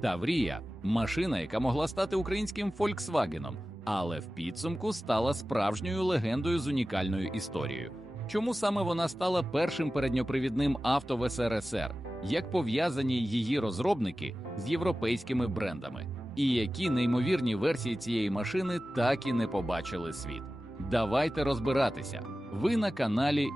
Таврія машина, яка могла стати українським Фольксвагеном, але в підсумку стала справжньою легендою з унікальною історією. Чому саме вона стала першим передньопривідним авто в СРСР? Як пов'язані її розробники з європейськими брендами? І які неймовірні версії цієї машини так і не побачили світ? Давайте розбиратися. Ви на каналі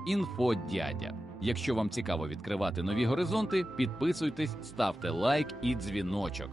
Інфодядя. Якщо вам цікаво відкривати нові горизонти, підписуйтесь, ставте лайк і дзвіночок.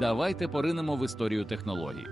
Давайте поринемо в історію технологій.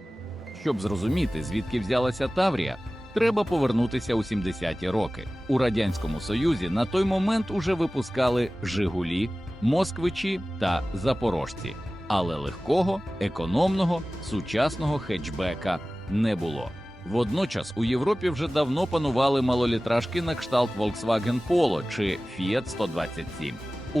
Щоб зрозуміти, звідки взялася Таврія, треба повернутися у 70-ті роки. У радянському союзі на той момент уже випускали Жигулі, Москвичі та Запорожці, але легкого, економного, сучасного хетчбека не було. Водночас у Європі вже давно панували малолітражки на кшталт Volkswagen Polo чи Fiat 127. У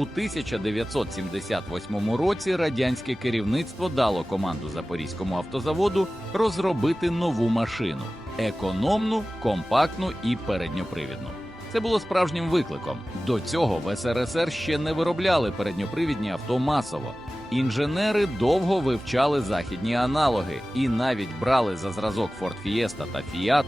1978 році радянське керівництво дало команду Запорізькому автозаводу розробити нову машину економну, компактну і передньопривідну. Це було справжнім викликом. До цього в СРСР ще не виробляли передньопривідні авто масово. Інженери довго вивчали західні аналоги і навіть брали за зразок Ford Fiesta та Fiat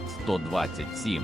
127.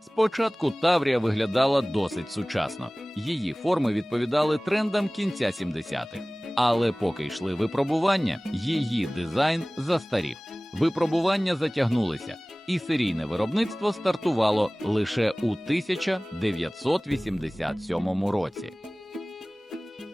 Спочатку Таврія виглядала досить сучасно. Її форми відповідали трендам кінця 70-х. Але поки йшли випробування, її дизайн застарів. Випробування затягнулися, і серійне виробництво стартувало лише у 1987 році.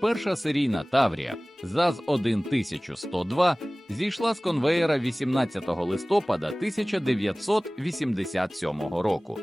Перша серійна Таврія ЗАЗ 1102 зійшла з конвеєра 18 листопада 1987 року.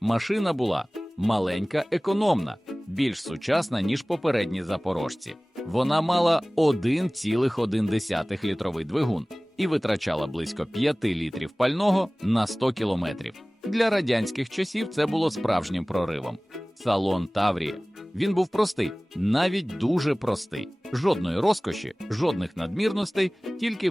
Машина була маленька, економна, більш сучасна, ніж попередні запорожці. Вона мала 1,1 літровий двигун і витрачала близько 5 літрів пального на 100 кілометрів. Для радянських часів це було справжнім проривом. Салон Таврія. Він був простий, навіть дуже простий. Жодної розкоші, жодних надмірностей, тільки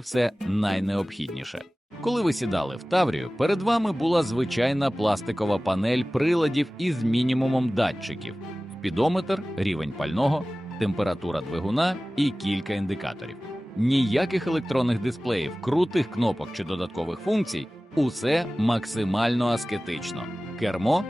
все найнеобхідніше. Коли ви сідали в Таврію, перед вами була звичайна пластикова панель приладів із мінімумом датчиків: спідометр, рівень пального, температура двигуна і кілька індикаторів. Ніяких електронних дисплеїв, крутих кнопок чи додаткових функцій. Усе максимально аскетично. Кермо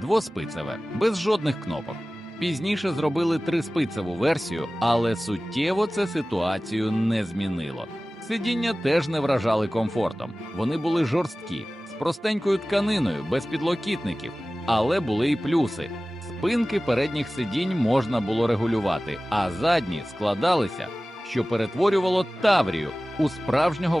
двоспицеве, без жодних кнопок. Пізніше зробили триспицеву версію, але суттєво це ситуацію не змінило. Сидіння теж не вражали комфортом. Вони були жорсткі, з простенькою тканиною, без підлокітників, але були й плюси. Спинки передніх сидінь можна було регулювати, а задні складалися, що перетворювало Таврію у справжнього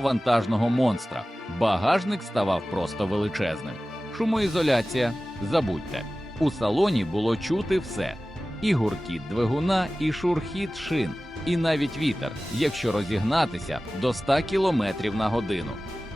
вантажного монстра. Багажник ставав просто величезним. Шумоізоляція забудьте. У салоні було чути все: і гуркіт двигуна, і шурхіт шин, і навіть вітер, якщо розігнатися до 100 км на годину.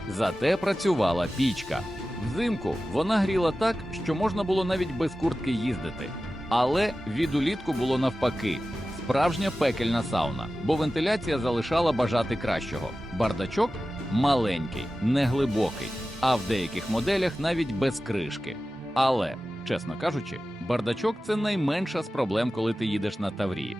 Зате працювала пічка. Взимку вона гріла так, що можна було навіть без куртки їздити. Але від улітку було навпаки. Справжня пекельна сауна, бо вентиляція залишала бажати кращого. Бардачок маленький, неглибокий, а в деяких моделях навіть без кришки. Але, чесно кажучи, бардачок це найменша з проблем, коли ти їдеш на Таврії.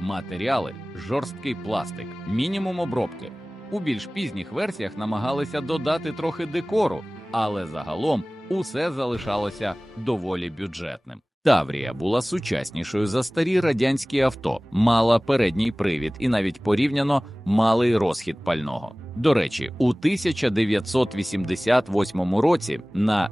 Матеріали, жорсткий пластик, мінімум обробки. У більш пізніх версіях намагалися додати трохи декору, але загалом усе залишалося доволі бюджетним. Таврія була сучаснішою за старі радянські авто, мала передній привід і навіть порівняно малий розхід пального. До речі, у 1988 році на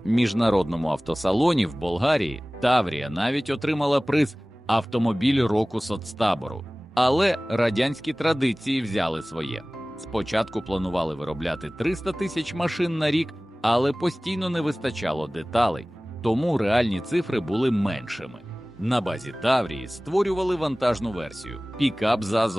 міжнародному автосалоні в Болгарії Таврія навіть отримала приз автомобіль року соцтабору. Але радянські традиції взяли своє. Спочатку планували виробляти 300 тисяч машин на рік, але постійно не вистачало деталей, тому реальні цифри були меншими. На базі Таврії створювали вантажну версію пікап ЗАЗ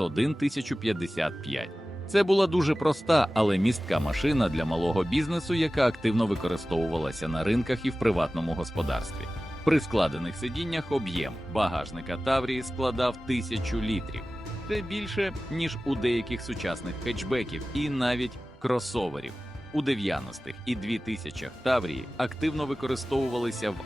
1055. Це була дуже проста, але містка машина для малого бізнесу, яка активно використовувалася на ринках і в приватному господарстві. При складених сидіннях об'єм багажника Таврії складав тисячу літрів. Це більше ніж у деяких сучасних хетчбеків і навіть кросоверів. У 90-х і 2000-х Таврії активно використовувалися в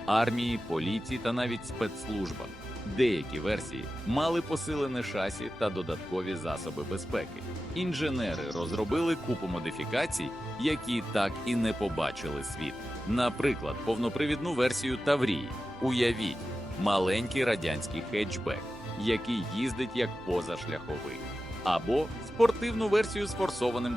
армії, поліції та навіть спецслужбах. Деякі версії мали посилене шасі та додаткові засоби безпеки. Інженери розробили купу модифікацій, які так і не побачили світ. Наприклад, повнопривідну версію Таврії. Уявіть, маленький радянський хетчбек, який їздить як позашляховик, або спортивну версію з форсованим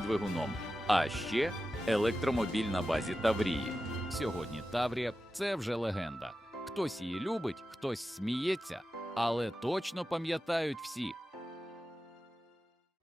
двигуном, а ще електромобіль на базі Таврії. Сьогодні Таврія це вже легенда. Хтось її любить, хтось сміється, але точно пам'ятають всі.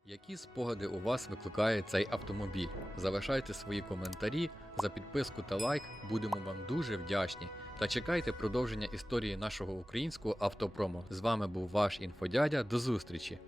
Які спогади у вас викликає цей автомобіль? Залишайте свої коментарі, за підписку та лайк, будемо вам дуже вдячні. Та чекайте продовження історії нашого українського автопрому. З вами був ваш інфодядя. До зустрічі!